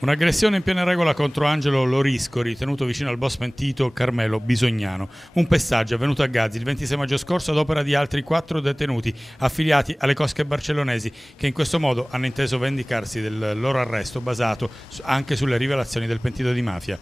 Un'aggressione in piena regola contro Angelo Lorisco, ritenuto vicino al boss mentito Carmelo Bisognano. Un pestaggio avvenuto a Gazzi il 26 maggio scorso ad opera di altri quattro detenuti affiliati alle cosche barcellonesi che in questo modo hanno inteso vendicarsi del loro arresto basato anche sulle rivelazioni del pentito di mafia.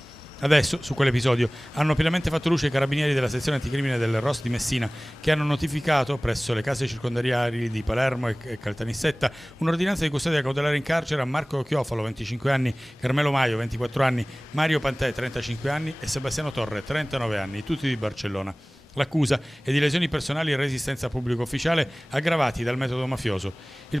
Adesso, su quell'episodio, hanno pienamente fatto luce i carabinieri della sezione anticrimine del ROS di Messina che hanno notificato presso le case circondariali di Palermo e Caltanissetta un'ordinanza di custodia cautelare in carcere a Marco Chiofalo, 25 anni, Carmelo Maio, 24 anni, Mario Pantè, 35 anni e Sebastiano Torre, 39 anni, tutti di Barcellona. L'accusa è di lesioni personali e resistenza pubblico ufficiale aggravati dal metodo mafioso. Il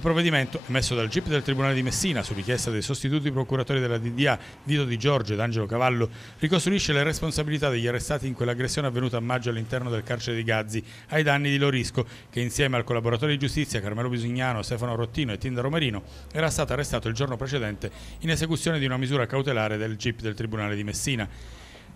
provvedimento, emesso dal GIP del Tribunale di Messina su richiesta dei sostituti procuratori della DDA Vito Di Giorgio ed Angelo Cavallo, ricostruisce le responsabilità degli arrestati in quell'aggressione avvenuta a maggio all'interno del carcere di Gazzi ai danni di Lorisco, che insieme al collaboratore di giustizia Carmelo Bisignano, Stefano Rottino e Tinda Romerino era stato arrestato il giorno precedente in esecuzione di una misura cautelare del GIP del Tribunale di Messina.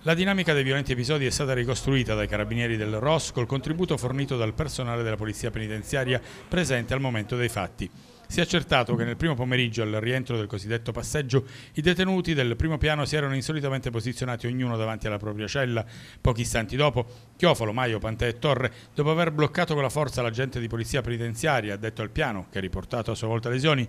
La dinamica dei violenti episodi è stata ricostruita dai carabinieri del ROS col contributo fornito dal personale della polizia penitenziaria presente al momento dei fatti. Si è accertato che nel primo pomeriggio, al rientro del cosiddetto passeggio, i detenuti del primo piano si erano insolitamente posizionati ognuno davanti alla propria cella. Pochi istanti dopo, Chiofalo, Maio, Pantè e Torre, dopo aver bloccato con la forza l'agente di polizia penitenziaria addetto al piano, che ha riportato a sua volta lesioni,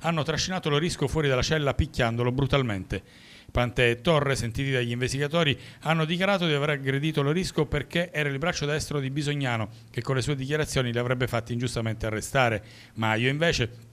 hanno trascinato Lorisco fuori dalla cella picchiandolo brutalmente. Pante e Torre, sentiti dagli investigatori, hanno dichiarato di aver aggredito Lorisco perché era il braccio destro di Bisognano, che con le sue dichiarazioni li avrebbe fatti ingiustamente arrestare. Maio invece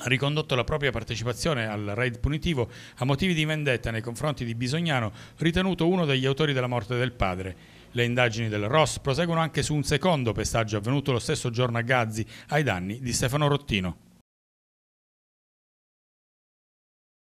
ha ricondotto la propria partecipazione al raid punitivo a motivi di vendetta nei confronti di Bisognano, ritenuto uno degli autori della morte del padre. Le indagini del Ross proseguono anche su un secondo pestaggio avvenuto lo stesso giorno a Gazzi ai danni di Stefano Rottino.